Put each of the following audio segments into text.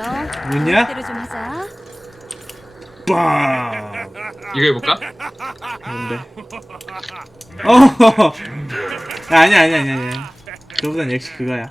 발로. 뭐냐? 대로 좀 하자. 빵! 이거 해볼까? 뭔데? 어! 아니야, 아니야, 아니야, 아니야. 그거보단 역시 그거야.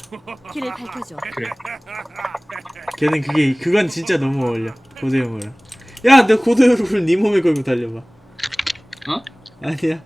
길을 밝혀줘. 그래. 걔는 그게, 그건 진짜 너무 어울려. 고대용으로. 야, 너 고대용을 네 몸에 걸고 달려봐. 어? 아니야.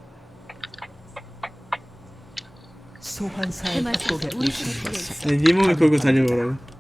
소환사의 그 말씀 협곡에 우리 집에 아니, 네 몸에 걸고 달려보라고.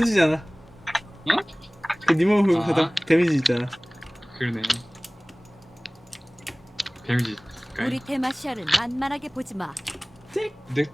터지잖아. 어? 그네 몸에 걸고 아. 가다 데미지 있잖아. 그러네. 데미지. 우리 테마시아를 만만하게 보지 마. 근데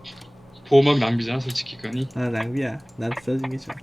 보호막 낭비잖아 솔직히 그거니. 아, 낭비야. 나한테 써준 게 좋아.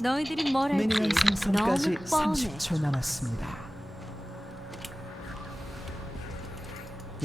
너희들이 뭘 할지 미니언 생성까지 너무 뻔해. 30초 남았습니다.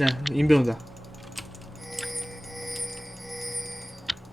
야, 인베 온다.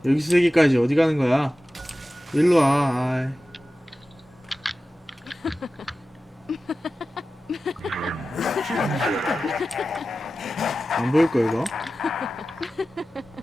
여기서 세기까지 어디 가는 거야? 일로 와. 아이. 안 보일 거 이거?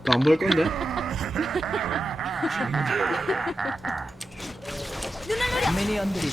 이거 안 보일 건데? 미니언들이.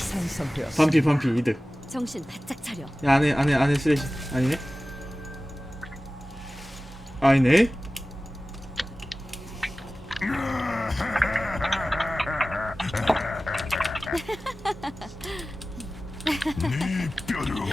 반피 반피 이득. 정신 바짝 차려. 야 안에 안에 안에 쓰레기 아니네? 아니네? 뼈로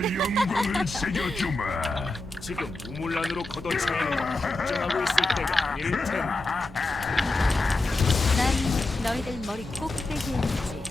내 영광을 새겨주마. 지금 우물란으로 걷어차이는 걸 걱정하고 있을 때가 아닐 텐데 난 너희들 머리 꼭대기에 있지.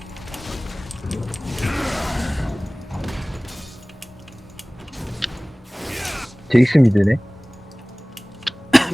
제이스 미드네.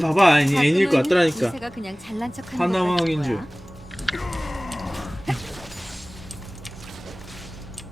봐봐 아니 애니일 것 같더라니까 가 그냥 잘난 척하는 하나왕인 것 줄. 거야.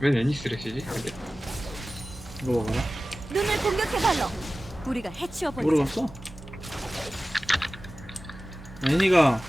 왜 애니스레시지? 이거 먹어라 눈을 공격해 발로. 우리가 해치워 버리자. 모르겠어? 애니가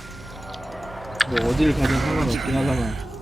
뭐 어딜 가든 상관없긴 하다만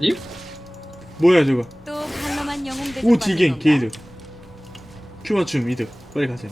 님? 뭐야 저거 또 발로만 영웅들. 오 딜갱 게이드 큐 맞춤 이득 빨리 가세요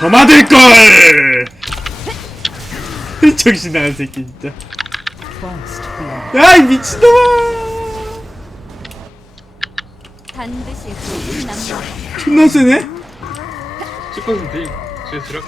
저마들걸 정신 나간 새끼 진짜. 야이 미친놈아 반드시 남는. 존나 세네 슈퍼슨 팀. 저 들어.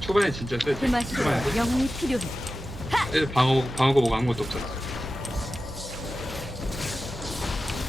초반에 진짜 세. 그 초반에 영웅이 필요해. 애들 방어 방어가 보고 아무것도 없잖아.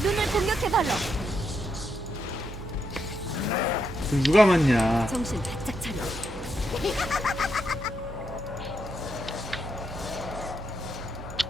눈을 공격해 발로. 그럼 누가 맞냐 정신 바짝 차려.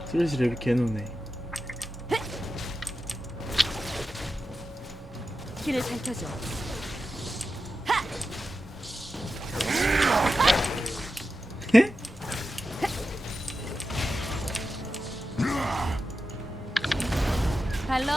슬래시 랩이 개노네 길을 밝혀줘. 해? 발로,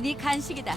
네 간식이다.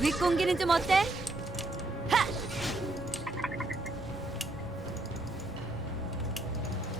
윗공기는 좀 어때? 하!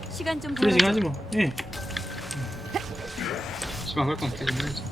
시간 좀 벌어줘. 하지 뭐 예. 시방 할건 해야지.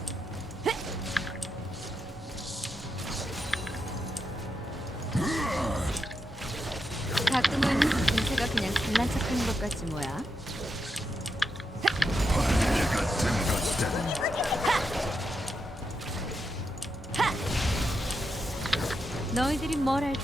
가끔은 인세가 그냥 잘난 척하는 것 같지 뭐야. 뭘 할지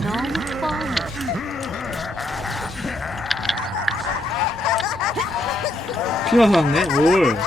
너무 뻔해. 피나서 왔네 올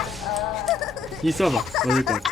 있어봐 우린 함께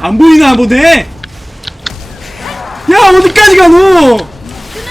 안 보이나 보네 야 어디까지 가노 눈을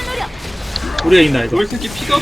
노려. 우리가 이긴다 이거 뭘 새끼 피가.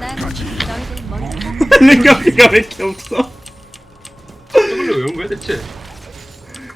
난 너희들 머리 랭가피가 왜 이렇게 없어 W 거야 대체?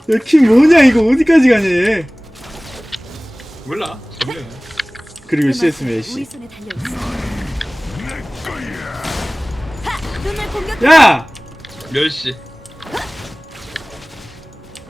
야킴 뭐냐 이거 어디까지 가냐 얘 몰라. 그리고 그 CS 우리 메시 손에 달려 있어. 공격. 야! 멸시.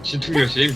진퉁 멸시.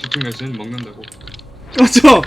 진퉁 멸시는 먹는다고. 꺼져!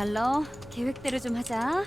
달러 계획대로 좀 하자.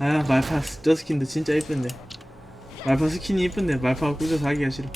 아 말파 스- 저 스킨도 진짜 이쁜데 말파 스킨이 이쁜데 말파가 꾸져서 하기가 싫어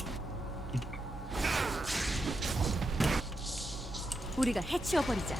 우리가 해치워 버리자.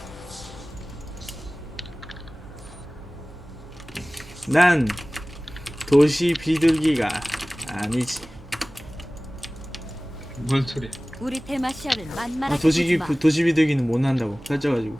난 도시 비둘기가 아니지 뭔 소리야? 우리 테마시아를 만만하게 아, 도시, 보지 마. 비- 도시 비둘기는 못 난다고 살쪄가지고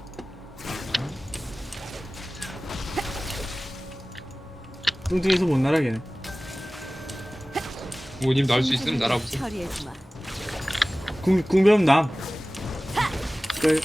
뚱뚱해서 못 날아 걔는 뭐님 날 수 있으면 날아보세요. 처리해주마. 궁, 궁뱀 남 그,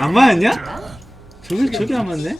안 맞았냐? 저게 저게 안 맞네?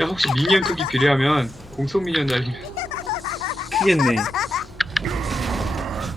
야 혹시 미니언 크기 비례하면 공속 미니언 날리면 크겠네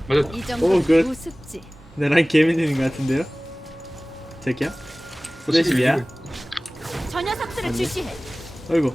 맞아. 이 오, 정도. 우습지. 나랑 개미되는 것 같은데요? 새끼야? 프레시비야? 저 녀석들을. 주시해. 어이구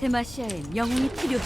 테마시아엔 영웅이 필요해.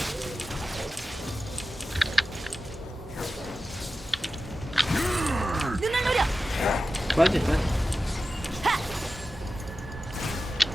눈을 노려. 빠지 빠지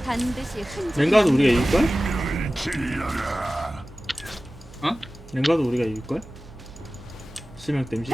반드시 흔적. 랭가도 우리가 이길걸? 어? 랭가도 우리가 이길걸? 실명 땜시?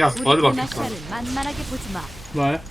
야 우리 와드 바뀌었어. 테마시아를 만만하게 보지 마. 말?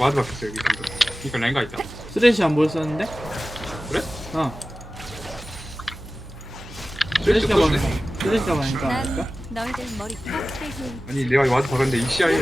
와드 바뀌었어 여기 방금. 그러니까 랭가 있다. 쓰레쉬 안 보였었는데? 그래? 어 쓰레쉬 쓰레쉬가. 많으니까 쓰레쉬가 많으니까 난? 너희들 머리 빼기. 아니 내가 와드 박았는데 이 시야에.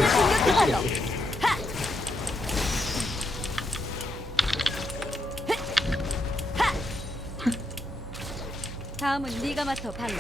다음은 네가 맡아 발로.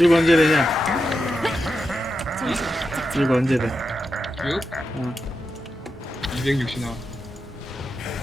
이거 언제 되냐? 정신. 이거 언제 돼? 이거 어260 나와.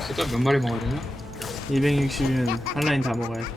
숫자 몇 마리 먹어야 되나? 260이면 한 라인 다 먹어야 돼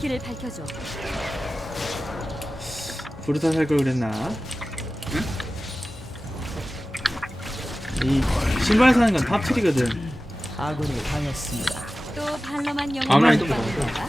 길을 밝혀줘. 부르타 살걸 그랬나? 이 신발 사는 건 탑트리거든 아군이 당했습니다. 또 발로만 영웅 다음 라인도 받는 먹어. 건가?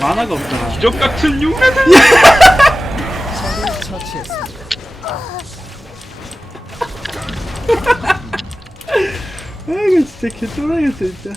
만화가 없잖아 기적 같은 흉내들. 적을 처치했습니다. 아 이거 진짜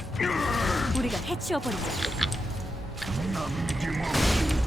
우리가 해치워 버리자.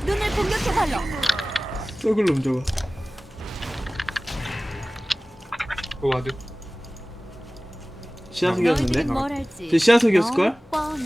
눈을 공격해 발로. 썩을 놈 저거 그 와드. 시야속이었는데? 너희들이 뭘 할지. 저? 너무 뻔해.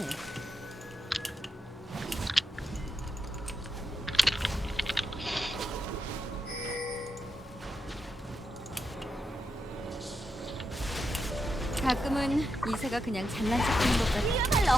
이세가 그냥 잘난 척하는 것 같아.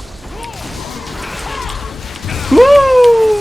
후!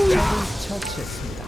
적을 처치했습니다.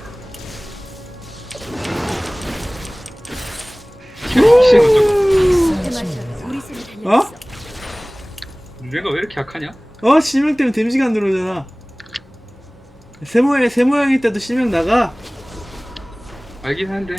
우리 달려 어? 있어. 내가 왜 이렇게 약하냐? 어 실명 때문에 데미지가 안 들어오잖아 새 모양 새 모양일 때도 실명 나가 알긴 한데.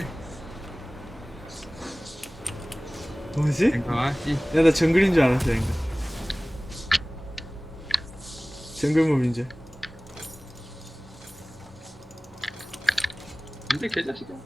뭐지? 랭가. 이야나 정글인 줄 알았어 랭가 정글몹인 줄 근데 개자식이야.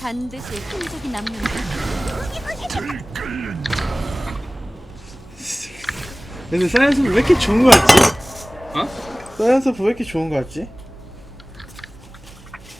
반드시 흔적이 남는다. 근데 사이언스프 왜 이렇게 좋은 거 같지? 어? 사이언스프 왜 이렇게 좋은 거 같지?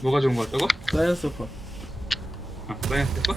뭐가 좋은 거 같다고? 사이언스프 아, 사이언스 거?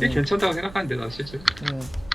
꽤 음. 괜찮다고 생각하는데 나 실제. 응.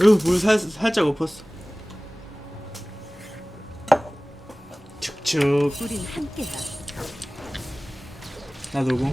으, 물 살, 살짝 엎었어. 축축. 우린 함께다. 나 누구?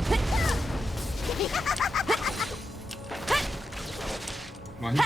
많이?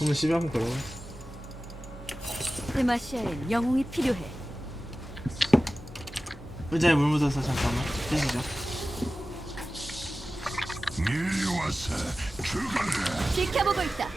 오늘 시비 한번 걸어. 스마시아엔 그 영웅이 필요해. 의자에 물 묻어서 잠깐만 빼시죠. 이리 와서 죽어라. 지켜보고 있다.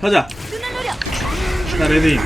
가자. 나 레드인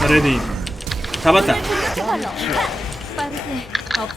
나 레드인 잡았다.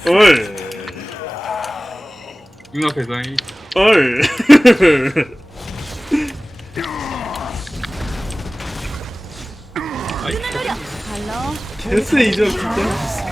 얼 눈앞에서 이 얼. 됐어 이점 진짜.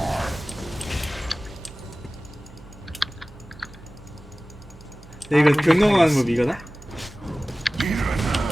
야, 이거 벽 넘어가는 법 이거다?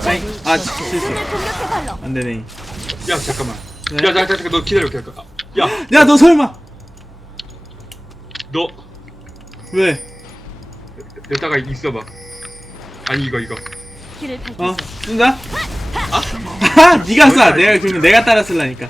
아이, 아 실수 눈을 공격해 발로. 안 되네. 야 잠깐만 네? 야 잠깐 잠깐 너 기다려 기다려 야너 야너 설마 왜? 여기다가 있어봐 아니 이거 이거 길을 어 밝히자. 쏜다? 아, 네가 쏴. 내가 그러면 내가 따라 쓸라니까.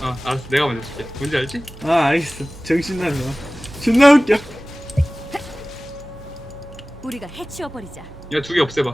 어 알았어 내가 먼저 줄게 뭔지 알지? 아 알겠어. 정신 나네. 존나 웃겨. 우리가 해치워 버리자. 야 두 개 없애봐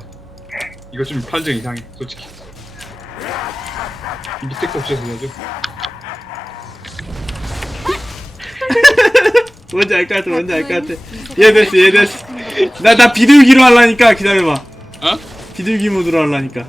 이거 좀 판정 이상해 솔직히 이 밑에 거 없애서 해야죠 뭔지 알 것 같아. 뭔지 알 것 같아. 얘 됐어. 얘 됐어. 나 나 비둘기로 하려니까 기다려봐. 어? 비둘기 모드로 하려니까.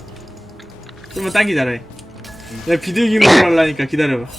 좀만 당기자라 해. 내가 비둘기 모드로 하려니까 기다려봐.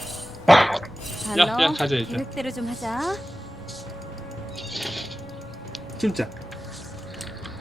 야, 야, 가자, 이제. 계획대로 좀 하자. 진짜.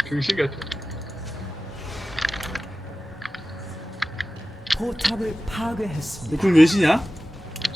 병신 같아 포탑을 파괴했습니다. 너궁 몇이냐?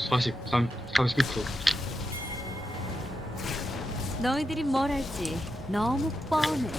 40 3 30% 너희들이 뭘 할지 너무 뻔해.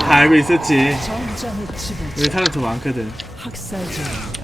다 알고 있었지. 전장의 지배 여기 사람 더 많거든. 학살 중입니다.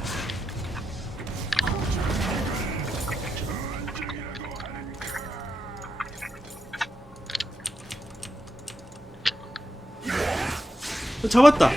어, 잡았다.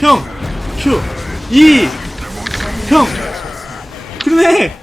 형, 큐, 이, 형. 그러네.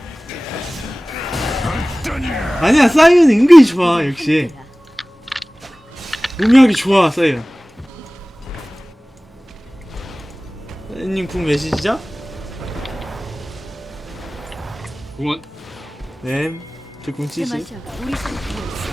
아니야, 사이언 은근히 좋아, 역시. 우명하기 좋아, 사이언. 님 궁 몇이시죠? 공원 네, 저궁 70. 데마시아가 우리 손에 들어있어.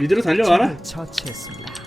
미드로 달려와라. 처치했습니다.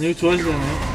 이거 좋아하시잖아요.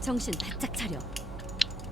정신 바짝 차려.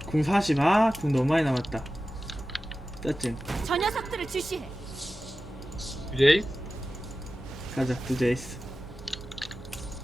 궁 40, 아, 궁 너무 많이 남았다. 짜증. 저 녀석들을 주시해. 예이 가자, 두자 에이스.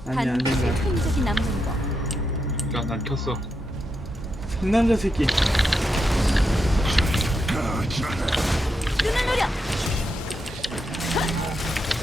아니야, 안 반드시 된다. 흔적이 남는 거. 야 난 켰어 상남자 새끼.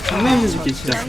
상남자 새끼, 진짜.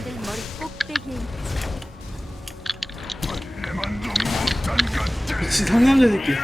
미친 상남자 새끼.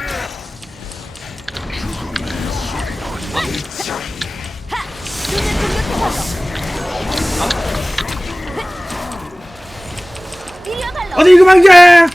공격해 발로. 이리와 발로. 어딜 도망가!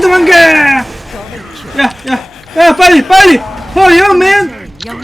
도망가! 야, 야, 야, 빨리, 빨리! 허리 업, 맨! 영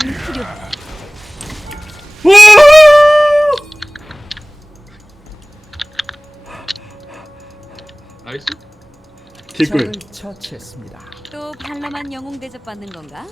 적을 처치했습니다. 또 발로만 영웅 대접 받는 건가?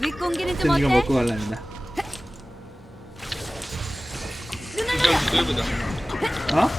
윗공기는 좀 어때? 먹고 갈랍니다. 해보자 어?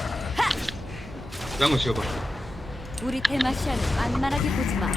짱거 지어봐 우리 대마시아는 만만하게 보지 마.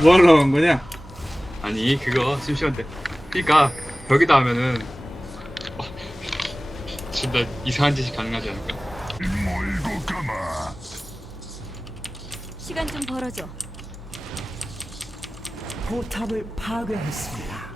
뭐 하려고 한 거냐? 아니 그거 심시한데 그니까 벽에다 하면은 진짜 이상한 짓이 가능하지 않을까? 시간 좀 벌어줘. 포탑을 파괴했습니다.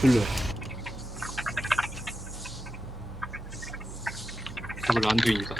블루 그걸 란두인가?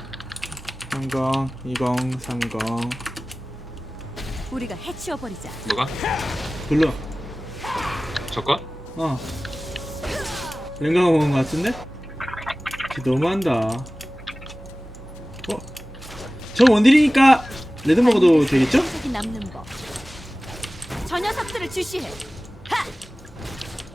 3공 2공 3공 우리가 해치워 버리자. 뭐가? 블루 저거? 어 랭가가 먹은 거 같은데? 쟤 너무한다 어? 저 원딜이니까 레드 먹어도 되겠죠? 색이 남는 법. 저 녀석들을 주시해. 하!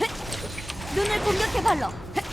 헷! 눈을 공격해 발로. 헷!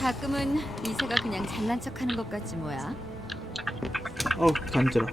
가끔은 미세가 그냥 잘난 척하는 것 같지 뭐야. 어우 간지러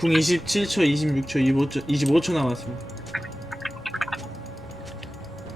궁 27초 26초 25초 25초 남았습니다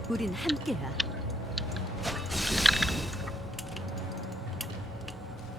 우린 함께야.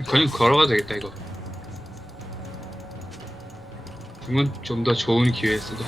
그냥 걸어가도 되겠다 이거 그러면 좀 더 좋은 기회에 쓰자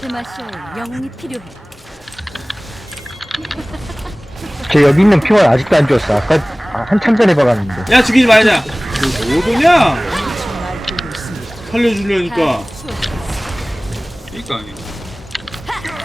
데마시아의 영웅이 필요해. 저 여기 있는 핑을 아직도 안 주웠어. 아까 아, 한참 전에 박았는데. 야 죽이지 말자 너 뭐더냐 살려주려니까 다 치워. 그니까!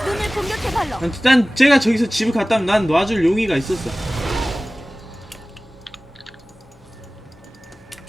눈을 공격해 발로. 난, 난 제가 저기서 집을 갔다 오면 난 놔줄 용의가 있었어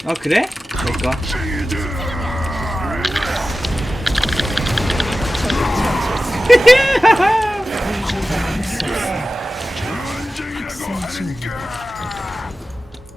아 그래? 내꺼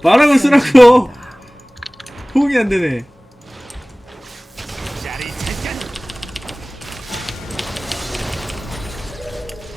말하고 쓰라고. 호응이 안 되네.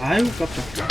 아이고 깝다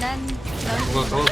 난널 누가? 더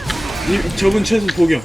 이, 저분 최소 복용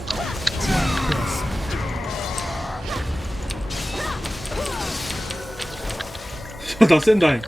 나 센다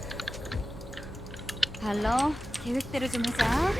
발로 계획대로 좀 하자.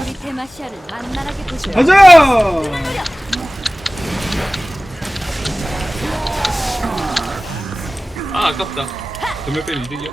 우리 테마시아를 만만하게 보자. 가자 아 아깝다 전멸 빼는 이득이야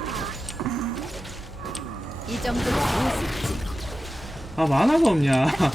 이 정도로 우습지. 아 만화가 없냐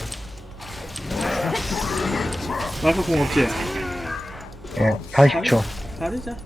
말파공 없지? 예, 40초. 가르자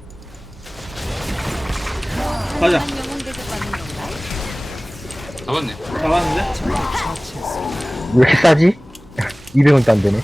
가자? 잡았네 잡았는데? 왜 이렇게 싸지? 200원도 안 되네.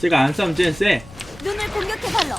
제가 안 싸면 쟤는 쎄 눈을 공격해 발로.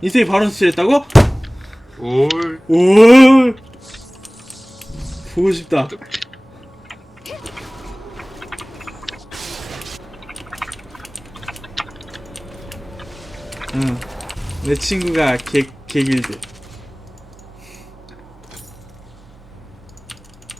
인생이 바로 수치했다고? 올오 보고 싶다 응. 내 친구가 개, 개길드.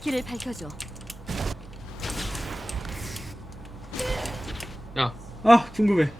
길을 밝혀줘. 야 아, 궁금해.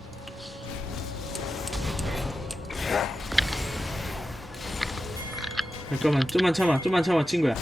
잠깐만, 좀만 참아, 좀만 참아, 친구야.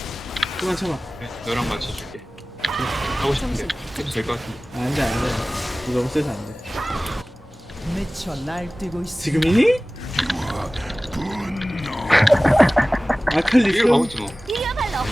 좀만 참아. 그래, 너랑 맞춰줄게 하고 싶은데 해도 될 것 같은데 아, 안 돼, 안 돼. 이거 너무 세서 안 돼. 미쳐 날뛰고 있습니다. 지금이니? 아칼리 이거 가고 있지 뭐 이리와 발로.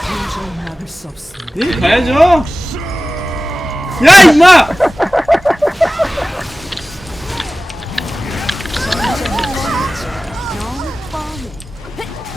도저히 막을 수 없습니다. 니 가야죠. 야 임마!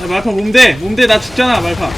야, 말파 몸대, 몸대 나 죽잖아 말파.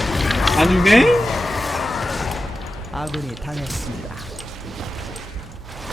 안 죽네? 아군이 당했습니다.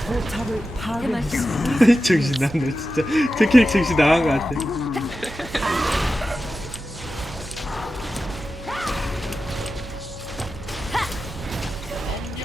포탑을 파괴했습니다. 정신 나네 진짜. 저 캐릭 정신 나간 것 같아.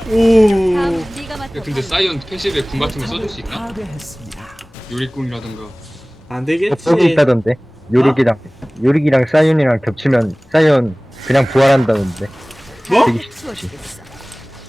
오. 다음 네가 근데 사이언 패시브에 궁 같은 거 써줄 수 있나? 파괴했습니다. 요리궁이라든가 안 저기 되겠지. 있다던데. 요리기랑, 요리기랑 사이온이랑 겹치면 사이온 그냥 부활한다던데. 뭐? 치워주겠어.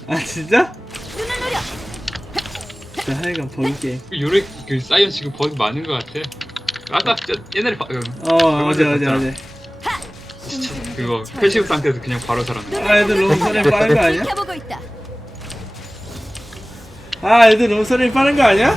아 진짜? 자 하여간 버그 게임. 그 요리 그 사이언 지금 버기 많은 것 같아 아까 진짜 옛날에 봐 어, 어 맞아 맞아. 맞아. 그거 패시브 상태에서 그냥 바로 살았네. 아 애들 너무 선이 빠른 거 아니야? 지켜보고 있다. 아 애들 너무 선이 빠른 거 아니야?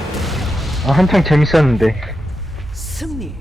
아, 한창 재밌었는데. 승리.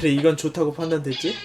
그래 이건 좋다고 판단됐지?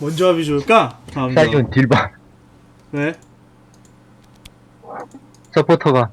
뭔 조합이 좋을까? 다음 사이온 딜바. 왜? 서포터가.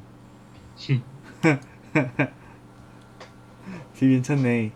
되게 괜찮네